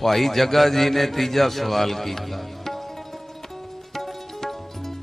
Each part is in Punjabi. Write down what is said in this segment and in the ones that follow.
ਭਾਈ ਜੱਗਾ ਜੀ ਨੇ ਤੀਜਾ ਸਵਾਲ ਕੀਤਾ।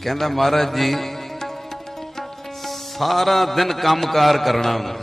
ਕਹਿੰਦਾ, ਮਹਾਰਾਜ ਜੀ, ਸਾਰਾ ਦਿਨ ਕੰਮਕਾਰ ਕਰਨਾ ਹੁੰਦਾ।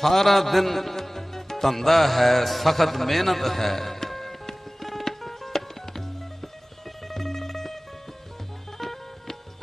ਸਾਰਾ ਦਿਨ ਧੰਦਾ ਹੈ, ਸਖਤ ਮਿਹਨਤ ਹੈ।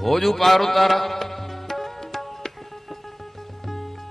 ਹੋ ਜੂ ਪਾਰ ਉਤਾਰਾ।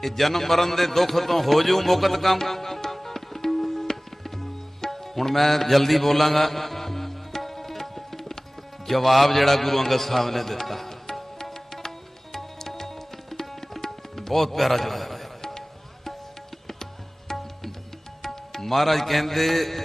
ਇਹ ਜਨਮ ਮਰਨ ਦੇ ਦੁੱਖ ਤੋਂ ਹੋ ਜੂ ਮੁਕਤ ਕੰਮ। ਹੁਣ ਮੈਂ ਜਲਦੀ ਬੋਲਾਂਗਾ। ਜਵਾਬ ਜਿਹੜਾ ਗੁਰੂ ਅੰਗਦ ਸਾਹਿਬ ਨੇ ਦਿੱਤਾ। ਬਹੁਤ ਪਿਆਰਾ ਜਵਾਬ। ਮਹਾਰਾਜ ਕਹਿੰਦੇ,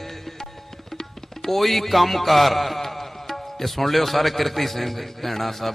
ਕੋਈ ਕੰਮਕਾਰ, ਇਹ ਸੁਣ ਲਿਓ ਸਾਰੇ ਕਿਰਤੀ ਸਿੰਘ, ਭੈਣਾ ਸਭ।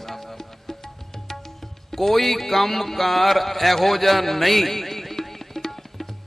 ਕੋਈ ਕੰਮਕਾਰ ਇਹੋ ਜਿਹਾ ਨਹੀਂ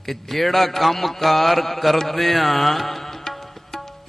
ਕਿ ਜਿਹੜਾ ਕੰਮਕਾਰ ਕਰਦੇ ਆ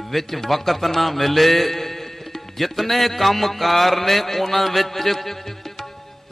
ਵਿੱਚ ਵਕਤ ਨਾ ਮਿਲੇ। ਜਿਤਨੇ ਕੰਮਕਾਰ ਨੇ ਉਹਨਾਂ ਵਿੱਚ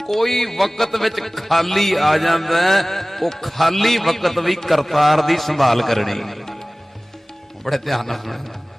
ਕੋਈ ਵਕਤ ਵਿੱਚ ਖਾਲੀ ਆ ਜਾਂਦਾ ਉਹ ਖਾਲੀ ਵਕਤ ਵੀ ਕਰਤਾਰ ਦੀ ਸੰਭਾਲ ਕਰਨੀ। ਬੜੇ ਧਿਆਨ ਨਾਲ ਸੁਣੋ।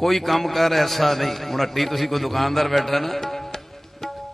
ਕੋਈ ਕੰਮ ਕਰ ਐਸਾ ਨਹੀਂ। ਹੁਣ ਅੱਡੀ ਤੁਸੀਂ ਕੋਈ ਦੁਕਾਨਦਾਰ ਬੈਠਾ ਨਾ,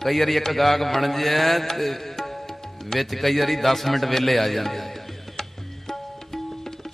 ਕਈ ਵਾਰੀ ਇੱਕ ਗਾਹਕ ਬਣ ਜਾਏ ਤੇ ਵਿੱਚ ਕਈ ਵਾਰੀ 10 ਮਿੰਟ ਵਿਹਲੇ ਆ ਜਾਂਦੇ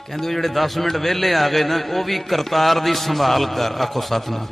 ਕਹਿੰਦੇ ਉਹ ਜਿਹੜੇ 10 ਮਿੰਟ ਵਿਹਲੇ ਆ ਗਏ ਨਾ, ਉਹ ਵੀ ਕਰਤਾਰ ਦੀ ਸੰਭਾਲ ਕਰ। ਆਖੋ ਸਤਨਾਮ।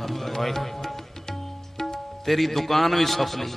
ਤੇਰੀ ਦੁਕਾਨ ਵੀ ਸਫਲੀ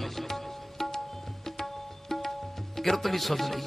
ਕਿਰਤ ਵੀ ਸਫਲੀ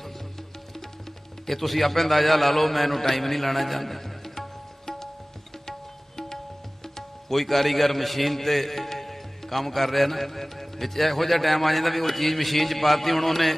ਇਹ ਤੁਸੀਂ ਆਪੇ ਅੰਦਾਜ਼ਾ ਲਾ ਲਓ, ਮੈਂ ਇਹਨੂੰ ਟਾਈਮ ਨਹੀਂ ਲਾਣਾ ਚਾਹੁੰਦਾ। ਕੋਈ ਕਾਰੀਗਰ ਮਸ਼ੀਨ ਤੇ ਕੰਮ ਕਰ ਰਿਹਾ ਨਾ, ਵਿੱਚ ਇਹੋ ਜਿਹਾ ਟਾਈਮ ਆ ਜਾਂਦਾ ਵੀ ਉਹ ਚੀਜ਼ ਮਸ਼ੀਨ 'ਚ ਪਾਤੀ, ਹੁਣ ਉਹਨੇ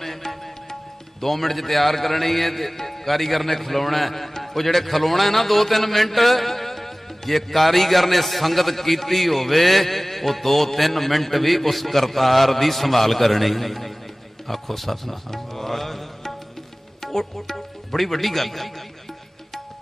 2 ਮਿੰਟ 'ਚ ਤਿਆਰ ਕਰਨੀ ਹੈ ਤੇ ਕਾਰੀਗਰ ਨੇ ਖਲੋਣਾ ਉਹ ਜਿਹੜੇ ਖਲੋਣਾ ਨਾ 2-3 ਮਿੰਟ, ਜੇ ਕਾਰੀਗਰ ਨੇ ਸੰਗਤ ਕੀਤੀ ਹੋਵੇ, ਉਹ 2-3 ਮਿੰਟ ਵੀ ਉਸ ਕਰਤਾਰ ਦੀ ਸੰਭਾਲ ਕਰਨੀ ਆਖੋ ਸਤਨਾਮ। ਬੜੀ ਵੱਡੀ ਗੱਲ ਹੈ।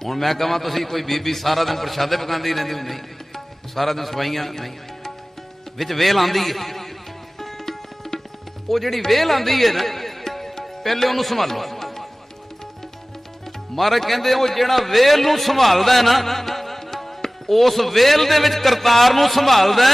ਹੁਣ ਮੈਂ ਕਹਾਂ, ਤੁਸੀਂ ਕੋਈ ਬੀਬੀ ਸਾਰਾ ਦਿਨ ਪ੍ਰਸ਼ਾਦੇ ਪਕਾਉਂਦੀ ਰਹਿੰਦੀ ਨਹੀਂ। ਸਾਰਾ ਦਿਨ ਸਫਾਈਆਂ ਵਿੱਚ ਵੇਲ ਆਂਦੀ ਹੈ। ਉਹ ਜਿਹੜੀ ਵੇਲ ਆਂਦੀ ਹੈ ਨਾ, ਪਹਿਲੇ ਉਹਨੂੰ ਸੰਭਾਲੋ। ਮਹਾਰਾਜ ਕਹਿੰਦੇ, ਉਹ ਜਿਹੜਾ ਵੇਲ ਨੂੰ ਸੰਭਾਲਦਾ ਹੈ ਨਾ, ਉਸ ਵੇਲ ਦੇ ਵਿੱਚ ਕਰਤਾਰ ਨੂੰ ਸੰਭਾਲਦਾ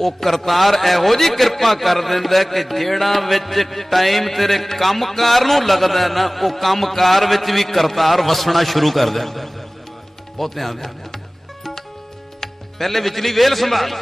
ਉਹ ਕਰਤਾਰ ਇਹੋ ਜੀ ਕਿਰਪਾ ਕਰ ਦਿੰਦਾ ਕਿ ਜਿਹੜਾ ਵਿੱਚ ਟਾਈਮ ਤੇਰੇ ਕੰਮਕਾਰ ਨੂੰ ਲੱਗਦਾ ਨਾ, ਉਹ ਕੰਮਕਾਰ ਵਿੱਚ ਵੀ ਕਰਤਾਰ ਵਸਣਾ ਸ਼ੁਰੂ ਕਰ ਦਿੰਦਾ ਹੈ। ਬਹੁਤ ਧਿਆਨ ਦੇ। ਪਹਿਲੇ ਵਿਚਲੀ ਵੇਲ ਸੰਭਾਲ।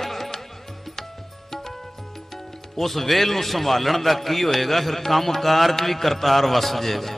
ਉਸ ਵੇਲ ਨੂੰ ਸੰਭਾਲਣ ਦਾ ਕੀ ਹੋਏਗਾ? ਫਿਰ ਕੰਮਕਾਰ 'ਚ ਵੀ ਕਰਤਾਰ ਵਸ ਜਾਏਗਾ।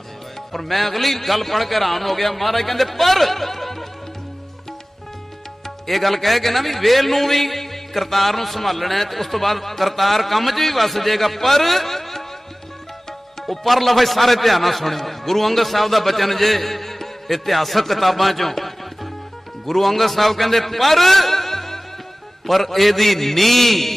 ਪਰ ਮੈਂ ਅਗਲੀ ਗੱਲ ਪੜ੍ਹ ਕੇ ਹੈਰਾਨ ਹੋ ਗਿਆ। ਮਹਾਰਾਜ ਕਹਿੰਦੇ, ਪਰ ਇਹ ਗੱਲ ਕਹਿ ਕੇ ਨਾ ਵੀ ਵੇਲ ਨੂੰ ਵੀ ਕਰਤਾਰ ਨੂੰ ਸੰਭਾਲਣਾ ਹੈ ਤੇ ਉਸ ਤੋਂ ਬਾਅਦ ਕਰਤਾਰ ਕੰਮ 'ਚ ਵੀ ਵਸ ਜਾਏਗਾ। ਪਰ ਉਹ ਪਰ ਲਫ਼ਜ਼ ਸਾਰੇ ਧਿਆਨ ਨਾਲ ਸੁਣਿਓ। ਗੁਰੂ ਅੰਗਦ ਸਾਹਿਬ ਦਾ ਬਚਨ ਜੇ ਇਤਿਹਾਸਕ ਕਿਤਾਬਾਂ 'ਚੋਂ। ਗੁਰੂ ਅੰਗਦ ਸਾਹਿਬ ਕਹਿੰਦੇ, ਪਰ ਪਰ ਇਹਦੀ ਨੀ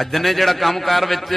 ਅੱਜ ਨੇ ਜਿਹੜਾ ਕੰਮਕਾਰ ਵਿੱਚ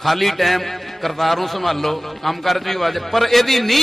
ਖਾਲੀ ਟਾਈਮ ਕਰਤਾਰ ਨੂੰ ਸੰਭਾਲੋ, ਕੰਮਕਾਰ 'ਚ ਵੀ ਵਾਜ, ਪਰ ਇਹਦੀ ਨੀ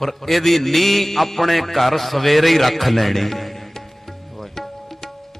ਪਰ ਇਹਦੀ ਨੀ ਆਪਣੇ ਘਰ ਸਵੇਰੇ ਹੀ ਰੱਖ ਲੈਣੀ।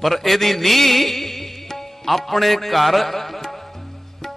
ਪਰ ਇਹਦੀ ਨੀ ਆਪਣੇ ਘਰ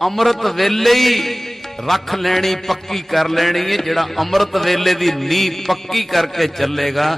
ਅੰਮ੍ਰਿਤ ਵੇਲੇ ਹੀ ਰੱਖ ਲੈਣੀ, ਪੱਕੀ ਕਰ ਲੈਣੀ ਹੈ। ਜਿਹੜਾ ਅੰਮ੍ਰਿਤ ਵੇਲੇ ਦੀ ਨੀਂਹ ਪੱਕੀ ਕਰਕੇ ਚੱਲੇਗਾ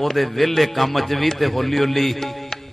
ਉਹਦੇ ਵਿਹਲੇ ਕੰਮ 'ਚ ਵੀ ਤੇ ਹੌਲੀ ਹੌਲੀ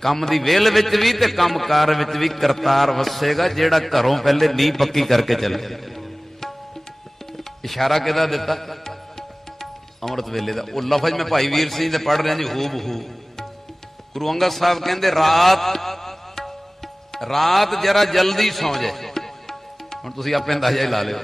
ਕੰਮ ਦੀ ਵੇਲ ਵਿੱਚ ਵੀ ਤੇ ਕੰਮਕਾਰ ਵਿੱਚ ਵੀ ਕਰਤਾਰ ਵਸੇਗਾ, ਜਿਹੜਾ ਘਰੋਂ ਪਹਿਲੇ ਨੀਂਹ ਪੱਕੀ ਕਰਕੇ ਚੱਲੇ। ਇਸ਼ਾਰਾ ਕਿਹਦਾ ਦਿੱਤਾ? ਅੰਮ੍ਰਿਤ ਵੇਲੇ ਦਾ। ਉਹ ਲਫ਼ਜ਼ ਮੈਂ ਭਾਈ ਵੀਰ ਸਿੰਘ ਦੇ ਪੜ੍ਹ ਰਿਹਾ ਜੀ ਹੂਬ ਹੂ ਗੁਰੂ ਅੰਗਦ ਸਾਹਿਬ ਕਹਿੰਦੇ, ਰਾਤ ਰਾਤ ਜਰਾ ਜਲਦੀ ਸੌਂ ਜਾਏ ਹੁਣ ਤੁਸੀਂ ਆਪੇ ਅੰਦਾਜ਼ਾ ਹੀ ਲਾ ਲਿਓ।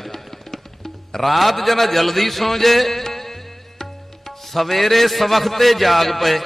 ਰਾਤ ਜਰਾ ਜਲਦੀ ਸੌਂ ਜੇ ਸਵੇਰੇ ਸਵਖਤੇ ਜਾਗ ਪਏ।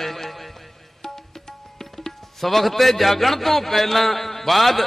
ਸਵਖਤੇ ਜਾਗਣ ਤੋਂ ਪਹਿਲਾਂ ਬਾਅਦ,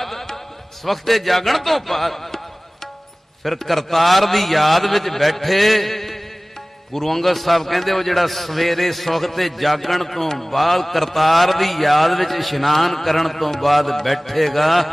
ਸਵਖਤੇ ਜਾਗਣ ਤੋਂ ਬਾਅਦ ਫਿਰ ਕਰਤਾਰ ਦੀ ਯਾਦ ਵਿੱਚ ਬੈਠੇ, ਗੁਰੂ ਅੰਗਦ ਸਾਹਿਬ ਕਹਿੰਦੇ ਉਹ ਜਿਹੜਾ ਸਵੇਰੇ ਸਵਖਤੇ ਜਾਗਣ ਤੋਂ ਬਾਅਦ ਕਰਤਾਰ ਦੀ ਯਾਦ ਵਿੱਚ ਇਸ਼ਨਾਨ ਕਰਨ ਤੋਂ ਬਾਅਦ ਬੈਠੇਗਾ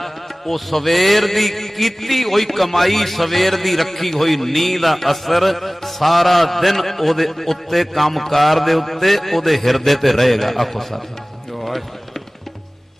ਉਹ ਸਵੇਰ ਦੀ ਕੀਤੀ ਹੋਈ ਕਮਾਈ, ਸਵੇਰ ਦੀ ਰੱਖੀ ਹੋਈ ਨੀਂਦ ਦਾ ਅਸਰ ਸਾਰਾ ਦਿਨ ਉਹਦੇ ਉੱਤੇ, ਕੰਮਕਾਰ ਦੇ ਉੱਤੇ, ਉਹਦੇ ਹਿਰਦੇ ਤੇ ਰਹੇਗਾ। ਆਖੋ ਸਾਹਿਬ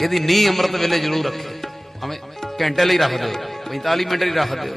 ਇਹਦੀ ਨੀਂਹ ਅੰਮ੍ਰਿਤ ਵੇਲੇ ਜ਼ਰੂਰ ਰੱਖੇ। ਭਾਵੇਂ ਘੰਟੇ ਲਈ ਰੱਖ ਦਿਓ 45 ਮਿੰਟ ਲਈ ਰੱਖ ਦਿਓ,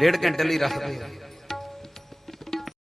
ਡੇਢ ਘੰਟੇ ਲਈ ਰੱਖ ਦਿਓ।